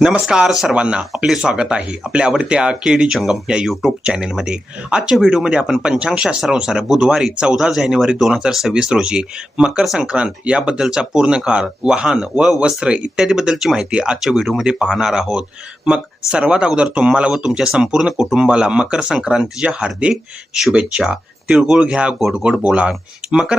नमस्कार सर्वांना आपले स्वागत आहे आपल्या आवडत्या केडी जंगम या यूट्यूब चॅनेलमध्ये आजच्या व्हिडिओमध्ये आपण पंचांगशास्त्रानुसार बुधवारी चौदा जानेवारी दोन हजार सव्वीस रोजी मकर संक्रांत याबद्दलचा पूर्णकार वाहन व वस्त्र इत्यादीबद्दलची माहिती आजच्या व्हिडिओमध्ये पाहणार आहोत. मग सर्वात अगोदर तुम्हाला व तुमच्या संपूर्ण कुटुंबाला मकर संक्रांतीच्या हार्दिक शुभेच्छा. तिळगुळ घ्या गोड गोड बोला. मकर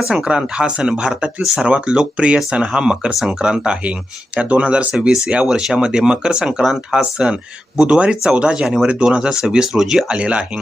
संक्रांत हा सण भारतातील सर्वात लोकप्रिय सण हा मकर संक्रांत आहे. या दोन हजार सव्वीस या वर्षामध्ये मकर संक्रांत हा सण बुधवारी चौदा जानेवारी दोन हजार सव्वीस रोजी आलेला आहे.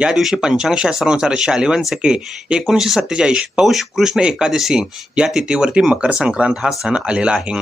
या दिवशी पंचांगशास्त्रानुसार शालिवान सके एकोणीसशे सत्तेचाळीस पौष कृष्ण एकादशी या तिथीवरती मकर संक्रांत हा सण आलेला आहे.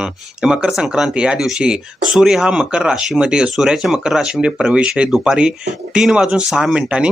मकर संक्रांत या दिवशी सूर्य हा मकर राशीमध्ये सूर्याच्या मकर राशीमध्ये प्रवेश हे दुपारी तीन वाजून सहा मिनिटांनी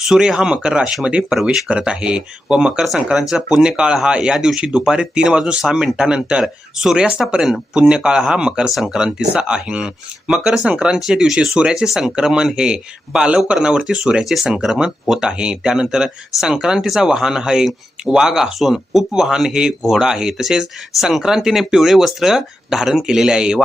सूर्य हा मकर राशीमध्ये प्रवेश करत आहे. व मकर संक्रांतीचा पुण्यकाळ हा या दिवशी दुपारी तीन वाजून सहा मिनिटानंतर सूर्यास्तापर्यंत पुण्यकाळ हा मकर संक्रांतीचा आहे. मकर संक्रांतीच्या दिवशी सूर्याचे संक्रमण हे बालवकरणावरती सूर्याचे संक्रमण होत आहे. त्यानंतर संक्रांतीचा वाहन आहे. वाघ असून उपवाहन हे घोडा आहे. तसेच संक्रांतीने पिवळे वस्त्र धारण केलेले आहे व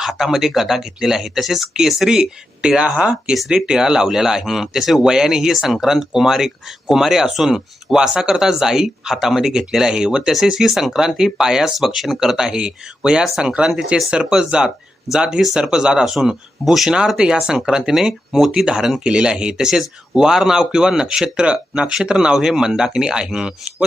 हातामध्ये गदा घेतलेला आहे तसेच केसरी टिळा हा केसरी टिळा लावलेला आहे. तसे वयाने ही संक्रांत कुमारी कुमारी असून वासाकरता जाई हातामध्ये घेतलेला आहे व तसेच ही संक्रांत ही पायास भक्षण करत आहे व या संक्रांतीचे सर्प जात जात ही सर्प जात असून भूषणार्थ या संक्रांतीने मोती धारण केलेले आहे. तसेच वार नाव किंवा नक्षत्र नक्षत्र नाव हे मंदाकिनी आहे. व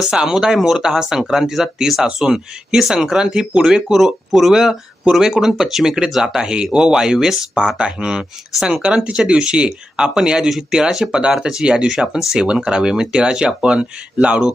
सामुदाय मुहूर्त हा संक्रांतीचा तीस असून ही संक्रांत ही पूर्वे पूर्व पूर्वेकडून पश्चिमेकडे जात आहे व वायव्येस पाहत आहे. संक्रांतीच्या दिवशी आपण या दिवशी तिळाचे पदार्थाचे या दिवशी आपण सेवन करावे. म्हणजे तिळाचे आपण लाडू